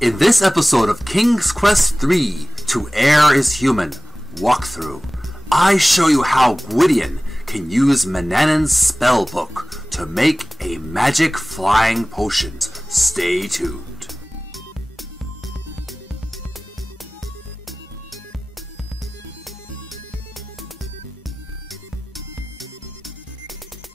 In this episode of King's Quest 3 To Heir is Human walkthrough, I show you how Gwydion can use Manannan's spellbook to make a magic flying potion. Stay tuned.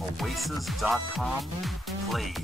VideoGamersOasis.com Play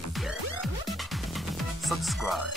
Subscribe.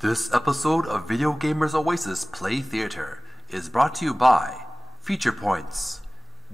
This episode of Video Gamers Oasis Play Theater is brought to you by Feature Points.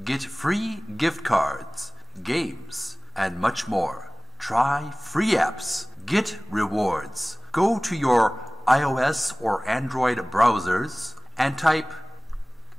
Get free gift cards, games, and much more. Try free apps. Get rewards. Go to your iOS or Android browsers and type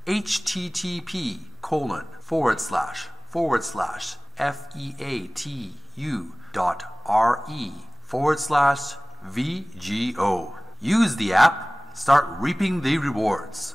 http colon forward slash forward slash f-e-a-t-u dot r-e forward slash VGO. Use the app, start reaping the rewards.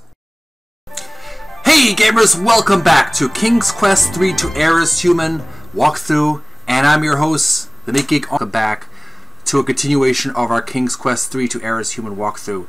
Hey gamers, welcome back to King's Quest 3 to Heir is Human walkthrough, and I'm your host, the Nick Geek. Welcome back to a continuation of our King's Quest 3 to Heir is Human walkthrough.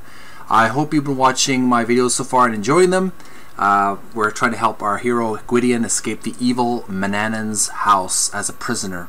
I hope you've been watching my videos so far and enjoying them. Uh, we're trying to help our hero Gwydion escape the evil Manannan's house as a prisoner.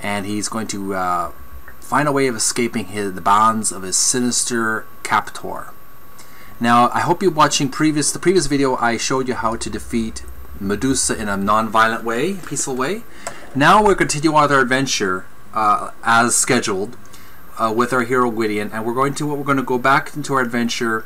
And he's going to uh, find a way of escaping his, the bonds of his sinister captor. Now, I hope you're watching previous the previous video I showed you how to defeat Medusa in a non-violent way, peaceful way. Now we're continuing our adventure uh, as scheduled uh, with our hero Gwydion, and we're going to we're going to go back into our adventure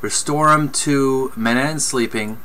restore him to Manannan sleeping.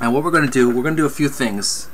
And what we're going to do, we're going to do a few things.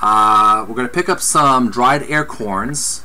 Uh, we're going to pick up some dried acorns,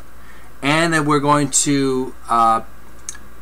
and then we're going to uh,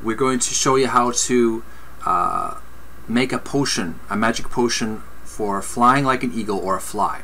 we're going to show you how to uh, make a potion, a magic potion for flying like an eagle or a fly.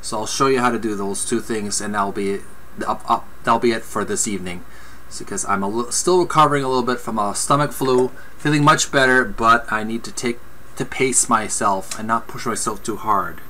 So I'll show you how to do those two things, and that'll be up, up, that'll be it for this evening because I'm still recovering a little bit from a stomach flu, feeling much better, but I need to take to pace myself and not push myself too hard.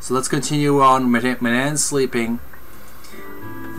So let's continue on Manan sleeping.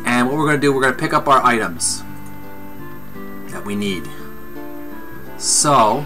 And what we're going to do, we're going to pick up our items that we need. So,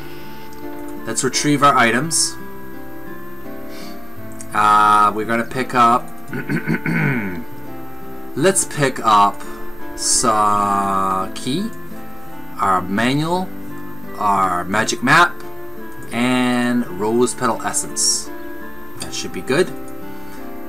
let's retrieve our items. Uh, we're going to pick up... let's pick up key, our manual, our magic map, and rose petal essence. That should be good.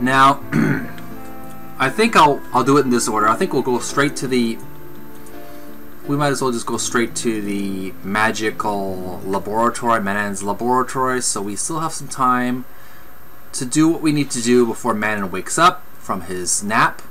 Now, I think I'll I'll do it in this order. I think we'll go straight to the. We might as well just go straight to the magical laboratory, Manannan's laboratory, so we still have some time to do what we need to do before Manannan wakes up from his nap.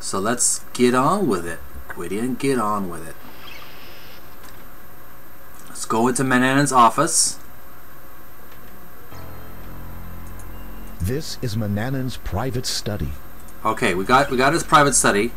So let's get on with it. Gwydion, get on with it. Let's go into Manannan's office. This is Manannan's private study. Okay, we got we got his private study.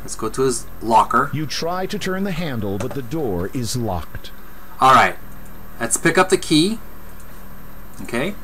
Let's go to his locker. You try to turn the handle, but the door is locked. Alright. Let's pick up the key. Okay.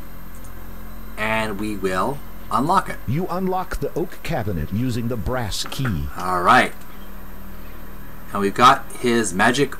And we will unlock it. You unlock the oak cabinet using the brass key. Alright. And we've got his magic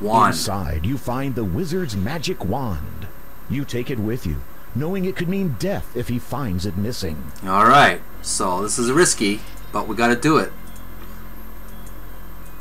wand. Inside, you find the wizard's magic wand. You take it with you, knowing it could mean death if he finds it missing. Alright, so this is risky, but we gotta do it.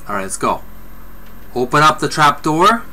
Alright, let's go. Open up the trap door.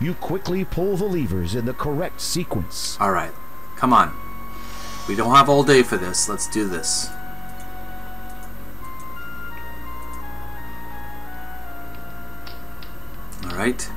You quickly pull the levers in the correct sequence. Alright, come on. We don't have all day for this. Let's do this. Alright.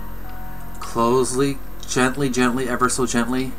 Closely, gently, gently, ever so gently.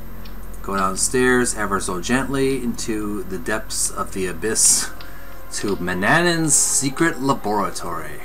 Go downstairs ever so gently into the depths of the abyss to Manannan's secret laboratory.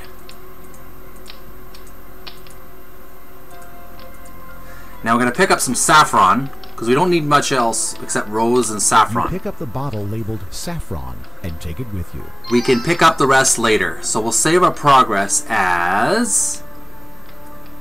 Now we're going to pick up some saffron. Because we don't need much else except rose and You saffron. pick up the bottle labeled saffron and take it with you. We can pick up the rest later. So we'll save our progress as.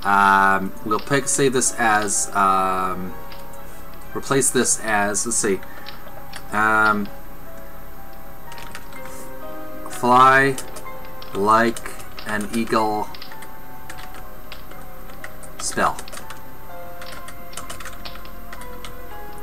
Um, we'll pick save this as. Um, replace this as. Let's see. Um, fly like an eagle spell.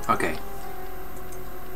Okay.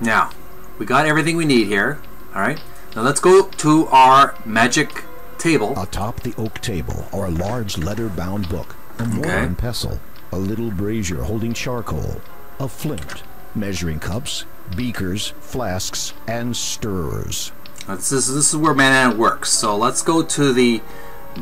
Now, we got everything we need here. Alright. Now let's go to our magic table. Atop the oak table are a large leather-bound book, a mortar Okay. and pestle, a little brazier holding charcoal, a flint, measuring cups, beakers, flasks, and stirrers. This is, this is where mana works. So let's go to the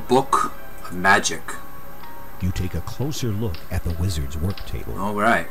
book of magic. You take a closer look at the wizard's work table. Alright.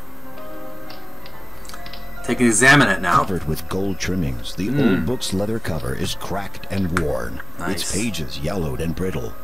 Take and examine it now. Covered with gold trimmings, the old hmm. book's leather cover is cracked and worn, Nice. its pages yellowed and brittle.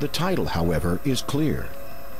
The title, however, is clear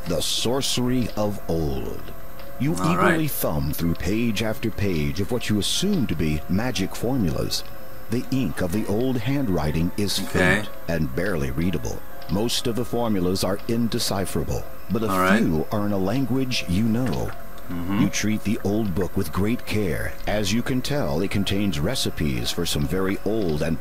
The Sorcery of Old. You All eagerly right. thumb through page after page of what you assume to be magic formulas. The ink of the old handwriting is Okay. faint and barely readable. Most of the formulas are indecipherable, but a All right. few are in a language you know. Mm-hmm. You treat the old book with great care. As you can tell, it contains recipes for some very old and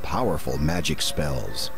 powerful magic spells.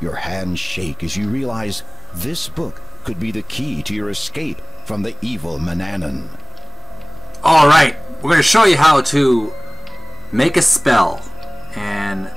Your hands shake as you realize this book could be the key to your escape from the evil Manannan. Alright, we're going to show you how to make a spell. And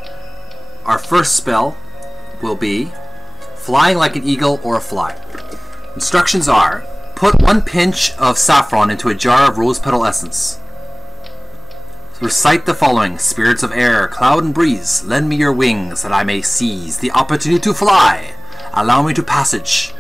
our first spell will be flying like an eagle or a fly. Instructions are put one pinch of saffron into a jar of rose petal essence. Recite the following Spirits of air, cloud, and breeze, lend me your wings that I may seize the opportunity to fly. Allow me to passage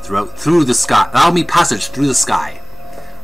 throughout through the sky. Allow me passage through the sky.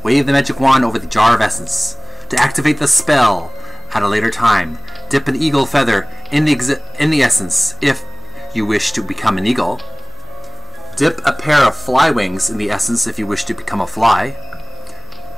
Wave the magic wand over the jar of essence. To activate the spell at a later time, dip an eagle feather in the in the essence if you wish to become an eagle. Dip a pair of fly wings in the essence if you wish to become a fly.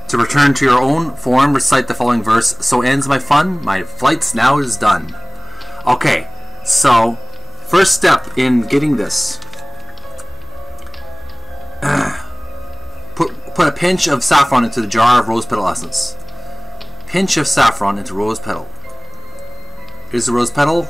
To return to your own form, recite the following verse So ends my fun, my flights now is done. Okay, so first step in getting this put put a pinch of saffron into the jar of rose petal essence. Pinch of saffron into rose petal. Here's the rose petal.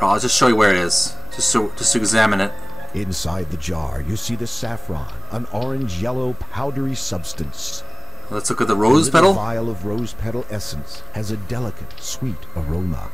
I'll just show you where it is, just so just to examine it. Inside the jar, you see the saffron, an orange-yellow powdery substance. Let's look at the The rose little petal. vial of rose petal essence has a delicate, sweet aroma.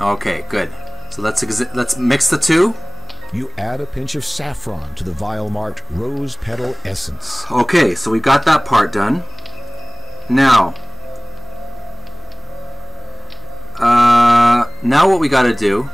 Okay, good. So let's let's mix the two. You add a pinch of saffron to the vial marked rose petal essence. Okay, so we got that part done. Now, uh, now what we got to do?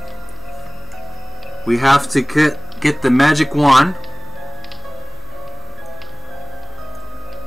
We have to get get the magic wand.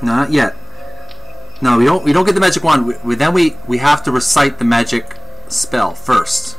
Not yet. No, we don't. We don't get the magic wand. We, we, then we we have to recite the magic spell first.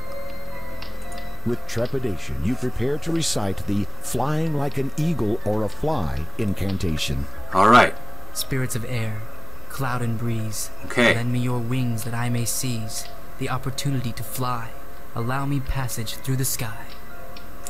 With trepidation, you prepare to recite the flying like an eagle or a fly incantation. All right. Spirits of air, cloud and breeze, Okay. lend me your wings that I may seize the opportunity to fly. Allow me passage through the sky.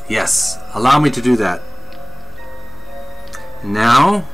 Yes, allow me to do that. Now,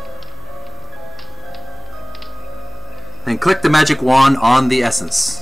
then click the magic wand on the essence.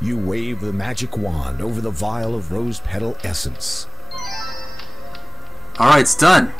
You wave the magic wand over the vial of rose petal essence. All right, it's done.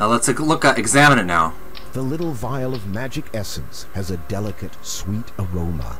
Now let's look at examine it now. The little vial of magic essence has a delicate, sweet aroma.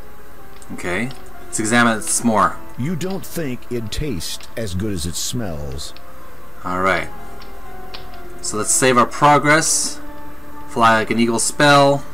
Okay, let's examine it some more. You don't think it tastes as good as it smells. All right. So let's save our progress. Fly like an eagle spell.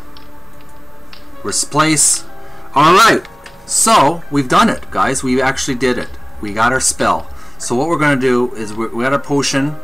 Replace. All right. So we've done it, guys. We actually did it. We got our spell. So what we're gonna do is we we got our potion.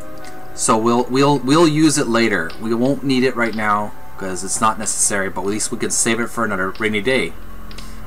So we'll we'll we'll use it later. We won't need it right now because it's not necessary. But at least we can save it for another rainy day.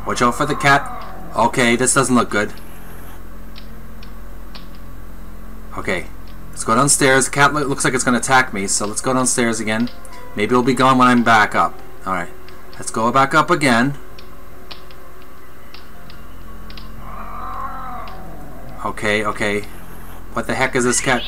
Watch out for the cat. Okay, this doesn't look good. Okay, Let's go downstairs. The cat looks like it's going to attack me, so let's go downstairs again. Maybe it'll be gone when I'm back up. Alright. Let's go back up again. Okay, okay. What the heck is this cat?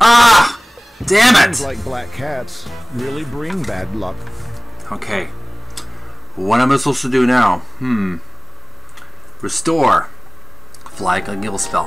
Ah! Damn it! Seems like black cats really bring bad luck. Okay. What am I supposed to do now? Hmm. Restore. Flag a evil spell.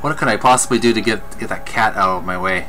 What could I possibly do to get get that cat out of my way?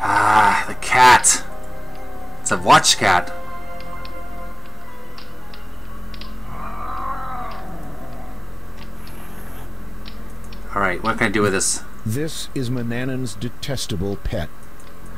Ah, the cat. It's a watch cat. Alright, what can I do with this? This is Manannan's detestable pet.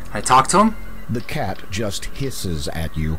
Can I talk to him? The cat just hisses at you.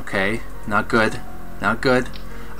Okay, not good. Not good.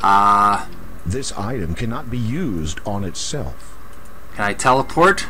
Uh, This item cannot be used on itself. can I teleport?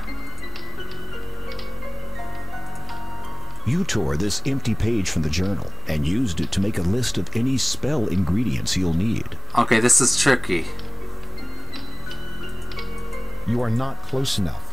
You tore this empty page from the journal and used it to make a list of any spell ingredients you'll need. Okay, this is tricky. You are not close enough.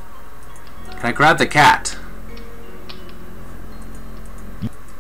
Can I grab the cat?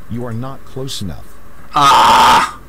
You are not close enough. Ah!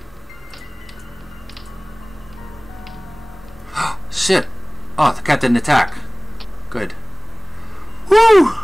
Shit. Oh, the cat didn't attack. Good. Woo!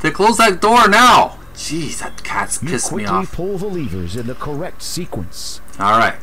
They close that door now. Jeez, that cat's You pissed me off. pull the levers in the correct sequence. Alright.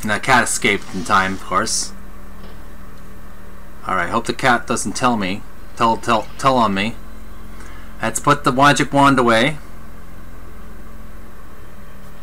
And that cat escaped in time, of course. Alright, hope the cat doesn't tell me. Tell tell tell on me. Let's put the magic wand away.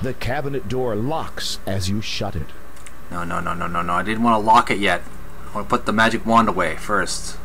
The cabinet door locks as you shut it. No, no, no, no, no, no. I didn't want to lock it yet. I want to put the magic wand away first.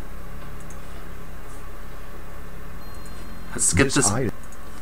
Let's get This this.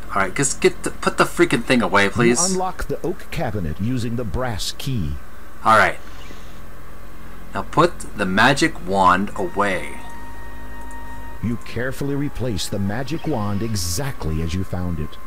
Alright, just get the, put the freaking thing away, please. You unlock the oak cabinet using the brass key. Alright. Now put the magic wand away. You carefully replace the magic wand exactly as you found it.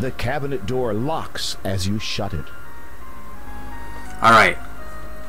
The cabinet door locks as you shut it. Alright.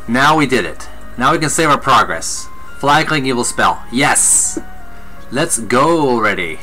Now we did it. Now we can save our progress. Flagling evil spell. Yes! Let's go already.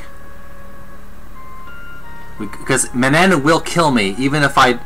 Because Manana will kill me even if I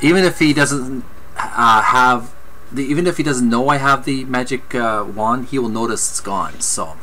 even if he doesn't uh, have the, even if he doesn't know I have the magic uh, wand, he will notice it's gone. So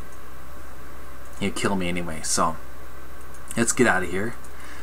he'll kill me anyway. So let's get out of here.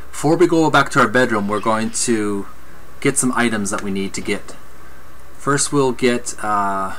Before we go back to our bedroom, we're going to get some items that we need to get. First, we'll get uh,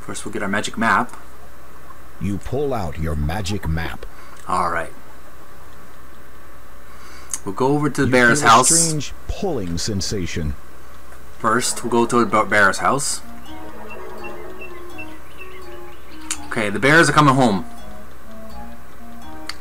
first we'll get our magic map. You pull out your magic map. All right. We'll go over to the You bear's house. strange pulling sensation. First, we'll go to the bear's house. Okay, the bears are coming home.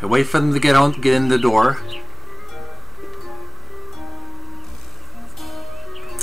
I wait for them to get on, get in the door.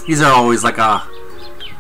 These are always like a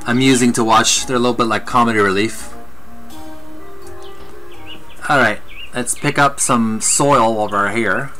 amusing to watch. They're a little bit like comedy relief. All right, let's pick up some soil while we're here.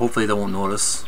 Hopefully, they won't notice.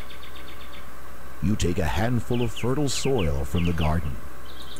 You take a handful of fertile soil from the garden.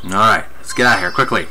Alright, let's get out of here quickly.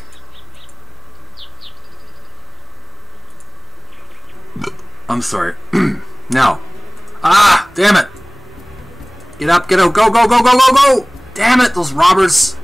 I'm sorry. now. Ah! Damn it! Get up, get out, go, go, go, go, go, go! Damn it, those robbers!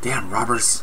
Damn robbers.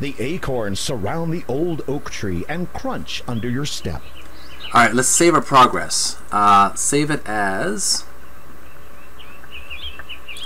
The acorns surround the old oak tree and crunch under your step. Alright, let's save our progress. Uh, save it as.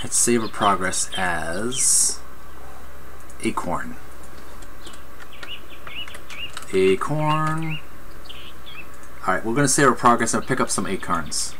Let's save our progress as. Acorn. Acorn. Alright, we're gonna save our progress and pick up some acorns.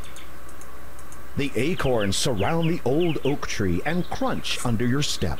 The acorns surround the old oak tree and crunch under your step.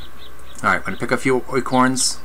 Alright, I'm gonna pick a few acorns.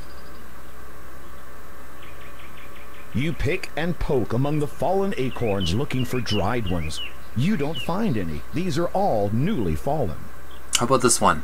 You pick and poke among the fallen acorns looking for dried ones. You don't find any. These are all newly fallen. How about this one?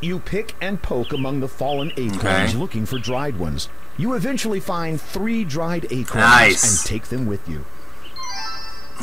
You pick and poke among the fallen acorns Okay. looking for dried ones. You eventually find three dried acorns Nice. and take them with you.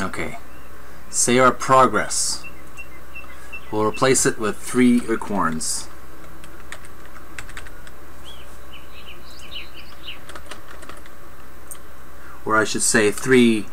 Okay. Say our progress. We'll replace it with three acorns. Or I should say three.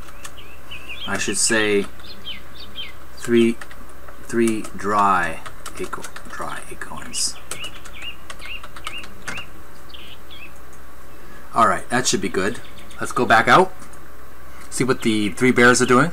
I should say three, three dry acorn, dry acorns. All right, that should be good. Let's go back out. See what the three bears are doing.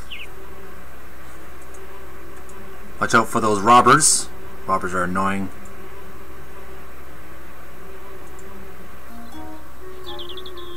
Watch out for those robbers. Robbers are annoying.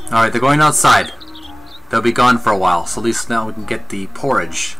Alright, they're going outside. They'll be gone for a while, so at least now we can get the porridge.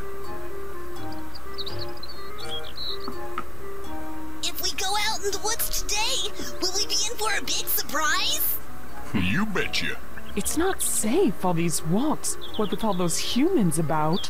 If we go out in the woods today, will we be in for a big surprise? You betcha. It's not safe, all these walks. What with all those humans about?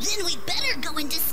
Then we better go in disguise.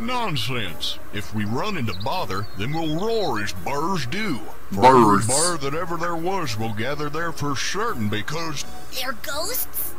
Nonsense. If we run into bother, then we'll roar as bars do. For Bars. every bar that ever there was will gather there for certain because... They're ghosts?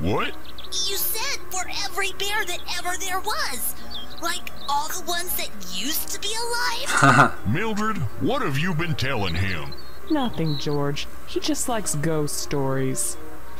What? You said for every bear that ever there was. Like all the ones that used to be alive? Mildred, what have you been telling him? Nothing, George. He just likes ghost stories.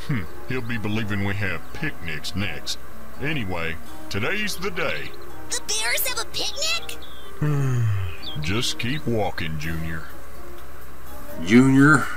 Hm, he'll be believing we have picnics next. Anyway, today's the day. The bears have a picnic? Hmm, just keep walking, Junior. Junior.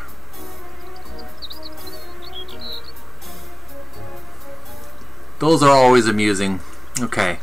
Those are always amusing. Okay.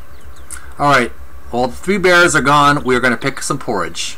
Alright. While the three bears are gone, we are going to pick some porridge.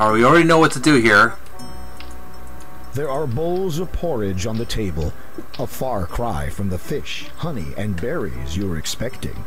Alright, we already know what to do here. There are bowls of porridge on the table, a far cry from the fish, honey, and berries you were expecting.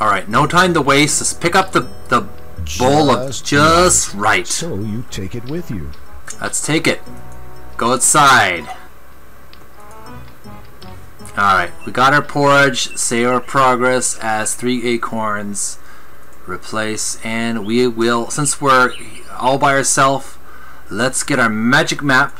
Alright, no time to waste. Let's pick up the, the bowl of Just just right. So you take it with you. Let's take it. Go outside. Alright, we got our porridge. Save our progress as three acorns. Replace, and we will, since we're all by ourselves, let's get our magic map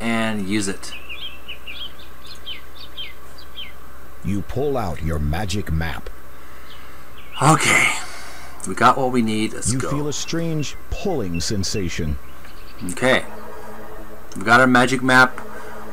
and use it. You pull out your magic map. Okay, we got what we need. Let's You go. feel a strange pulling sensation. Okay. We got our magic map.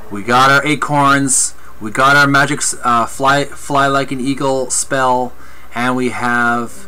We got our acorns. We got our magic uh, fly fly like an eagle spell, and we have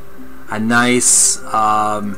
a nice um,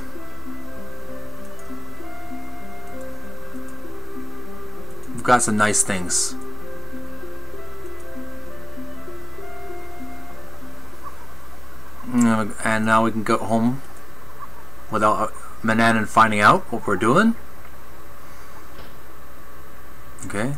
got some nice things. And now we can go home without uh, Manannan finding out what we're doing. Okay.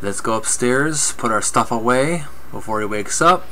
Let's go upstairs, put our stuff away before he wakes up.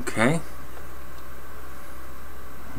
Okay.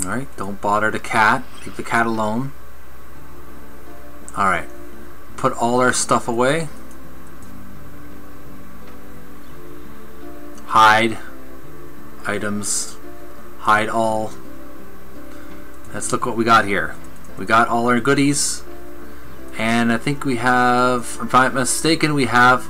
Alright, don't bother the cat. Leave the cat alone. Alright. Put all our stuff away. Hide. Items. Hide all. Let's look what we got here. We got all our goodies. And I think we have, if I'm not mistaken, we have,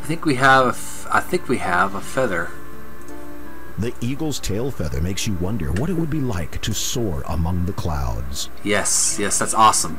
I think we have, I think we have a feather. The eagle's tail feather makes you wonder what it would be like to soar among the clouds. Yes, yes, that's awesome.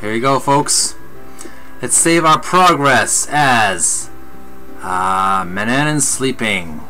Here you go, folks. Let's save our progress as uh, Manannan's sleeping.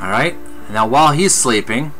Alright, now while he's sleeping,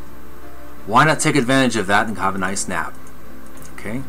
why not take advantage of that and have a nice nap? Okay.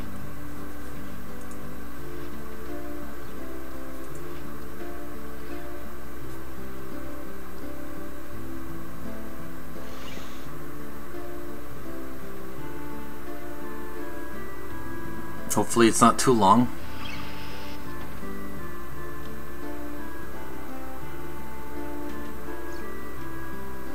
Hopefully it's not too long.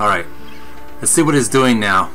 Alright. Let's see what it's doing now.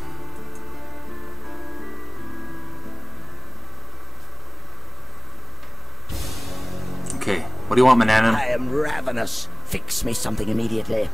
What do you want, Manannan? I am ravenous. Fix me something immediately.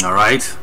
Alright.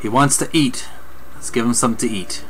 He wants to eat. Let's give him something to eat.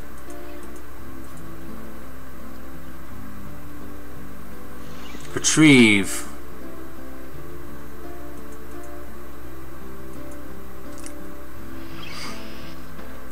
Retrieve.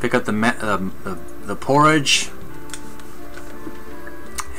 Pick up the, um, the, the porridge.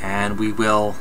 And we will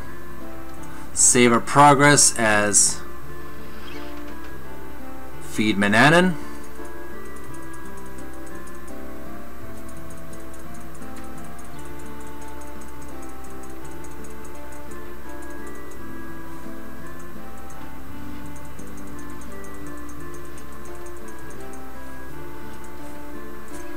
save our progress as feed Manannan.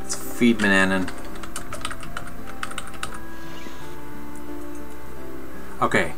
Let's feed Manannan. Okay,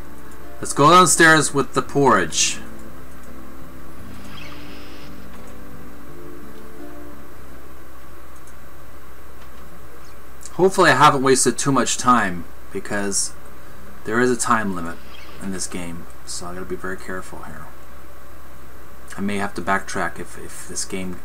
let's go downstairs with the porridge. Hopefully I haven't wasted too much time because there is a time limit in this game, so I gotta be very careful here. I may have to backtrack if, if this game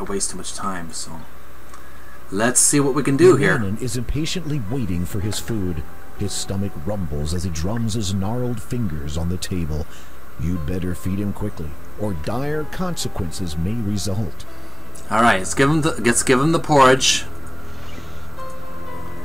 I waste too much time, so let's see what we can do here. Manannan is impatiently waiting for his food. His stomach rumbles as he drums his gnarled fingers on the table. You'd better feed him quickly, or dire consequences may result. Alright, let's give him the let's give him the porridge.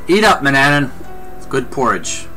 Eat up, Manannan. It's good porridge.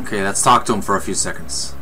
Okay, let's talk to him for a few seconds.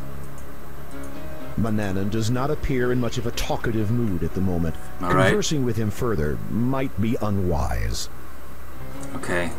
Manannan does not appear in much of a talkative mood at the moment. All right. Conversing with him further might be unwise. Okay.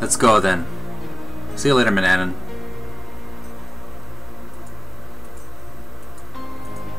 Let's go then. See you later, Manannan.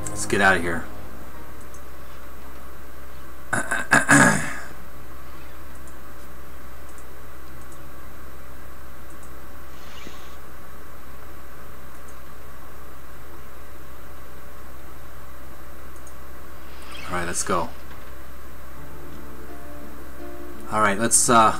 Let's get out of here. Alright, let's go. Alright, let's uh,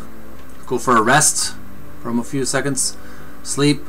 go for a rest from a few seconds. Sleep.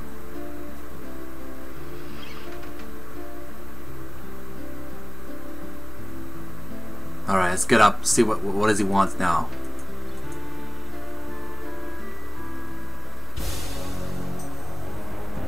Alright, let's get up, see what what does he want now.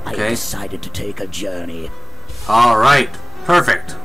I Okay. decided to take a journey. Alright, perfect.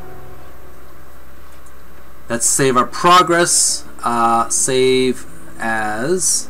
Let's save our progress. Uh, save as.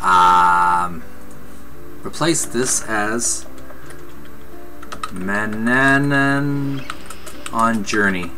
Um, replace this as. Manannan on journey.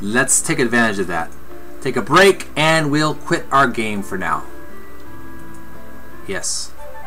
Let's take advantage of that. Take a break and we'll quit our game for now. Yes.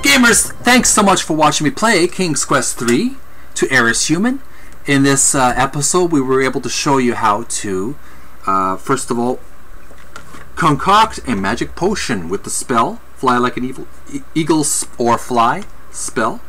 Gamers, thanks so much for watching me play King's Quest 3 to Heir Is Human. In this uh, episode, we were able to show you how to, uh, first of all, concoct a magic potion with the spell Fly Like an Evil, e- Eagle or Fly spell,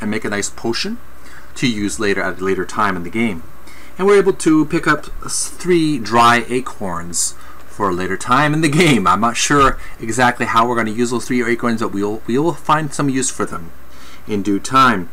and make a nice potion to use later at a later time in the game. And we're able to pick up three dry acorns for a later time in the game. I'm not sure exactly how we're going to use those three acorns, but we'll we will find some use for them in due time.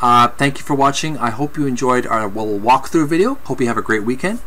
Uh, thank you for watching. I hope you enjoyed our little walkthrough video. Hope you have a great weekend.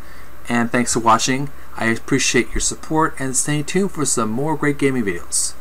And thanks for watching. I appreciate your support and stay tuned for some more great gaming videos.